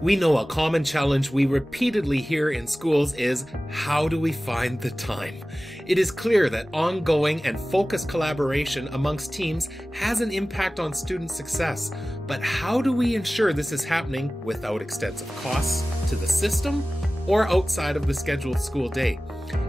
We know a common challenge we repeatedly hear in schools is how do we find the time? It is clear that ongoing and focused collaboration amongst teams has an impact on student success, but how do we ensure this is happening without extensive costs to the system or outside of the scheduled school day?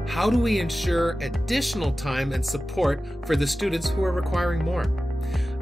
How do we ensure additional time and support for the students who are requiring more?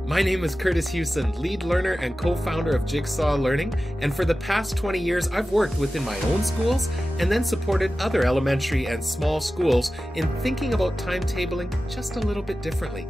My name is Curtis Hewson, lead learner and co founder of Jigsaw Learning, and for the past 20 years, I've worked within my own schools and then supported other elementary and small schools in thinking about timetabling just a little bit differently.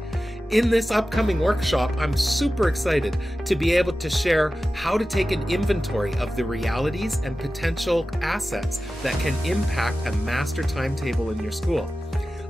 In this upcoming workshop, I'm super excited to be able to share how to take an inventory of the realities and potential assets that can impact a master timetable in your school.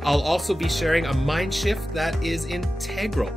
I'll also be sharing a mind shift that is integral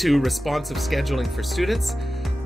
to responsive scheduling for students.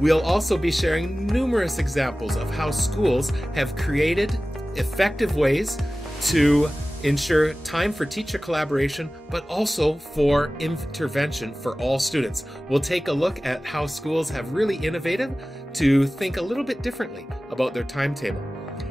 We'll also be sharing numerous examples of how schools have created effective ways to ensure time for teacher collaboration, but also for intervention for all students. We'll take a look at how schools have really innovated to think a little bit differently about their timetable.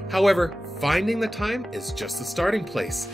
However, finding the time is just the starting place.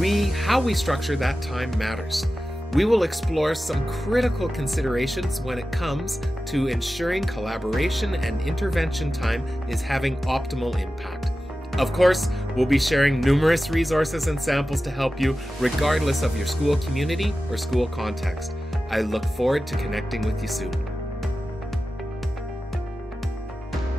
We how we structure that time matters. We will explore some critical considerations when it comes to ensuring collaboration and intervention time is having optimal impact. Of course, we'll be sharing numerous resources and samples to help you, regardless of your school community or school context. I look forward to connecting with you soon.